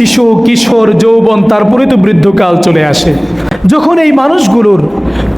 শিশু, কিশোর, যৌবন তারপরে তো বৃদ্ধকাল চলে আসে। যখন এই মানুষগুলোর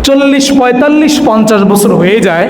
চল্লিশ, পঁয়তাল্লিশ, পঞ্চাশ বছর হয়ে যায়,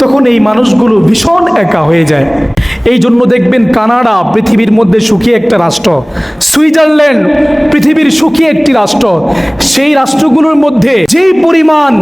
তখন এই মানুষগুলো ভীষণ একা হয়ে যায়। এই জন্য দেখবেন কানাডা পৃথিবীর মধ্যে সুখী একটা রাষ্ট্র, সুইজারল্যান্ড পৃথিবীর সুখী একটি রাষ্ট্র। সেই রাষ্ট্রগুলোর মধ্যে যেই পরিমাণ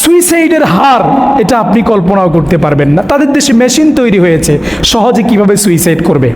সুইসাইডের হার, এটা আপনি কল্পনাও করতে পারবেন না। তাদের দেশে মেশিন তৈরি হয়েছে, সহজে কীভাবে সুইসাইড করবে?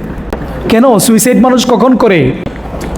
কেন সুইসাইড মানুষ কখন করে?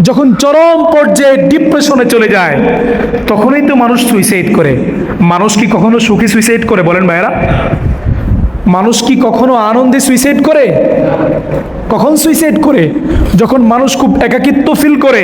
যখন চরম পর্যায়ে ডিপ্রেশনে চলে যায়, তখনই তো মানুষ সুইসাইড করে। মানুষ কি কখনো সুখী সুইসাইড করে বলেন ভাইরা মানুষ কি কখনো আনন্দে সুইসাইড করে? কখন সুইসাইড করে? যখন মানুষ খুব একাকিত্ব ফিল করে,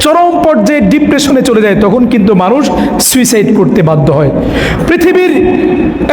চরম পর্যায়ে ডিপ্রেশনে চলে যায়, তখন কিন্তু মানুষ সুইসাইড করতে বাধ্য হয়। পৃথিবীর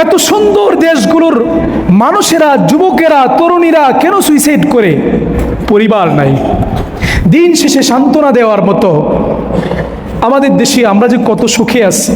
এত সুন্দর দেশগুলোর মানুষেরা, যুবকেরা, তরুণীরা কেন সুইসাইড করে? পরিবার নাই। দিন শেষে সান্ত্বনা দেওয়ার মতো। আমাদের দেশে আমরা যে কত সুখে আছি,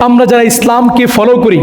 আমরা যারা ইসলামকে ফলো করি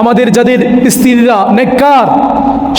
আমাদের যাদের স্ত্রীরা নেককার,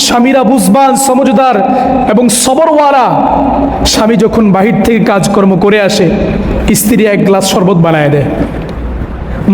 স্বামীরা বুঝবান, সমঝদার এবং সবরওয়ালা, স্বামী যখন বাহির থেকে কাজকর্ম করে আসে, স্ত্রী এক গ্লাস শরবত বানায় দেয়।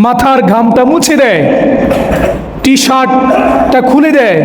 মাথার ঘামটা মুছে দেয় টি শার্টটা খুলে দেয়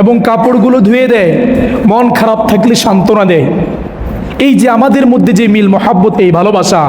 এবং কাপড়গুলো ধুয়ে দেয়, মন খারাপ থাকলে সান্ত্বনা দেয়। এই যে আমাদের মধ্যে যে মিল, মহাব্বত, এই ভালোবাসা,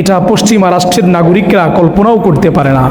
এটা পশ্চিমা রাষ্ট্রের নাগরিকরা কল্পনাও করতে পারে না।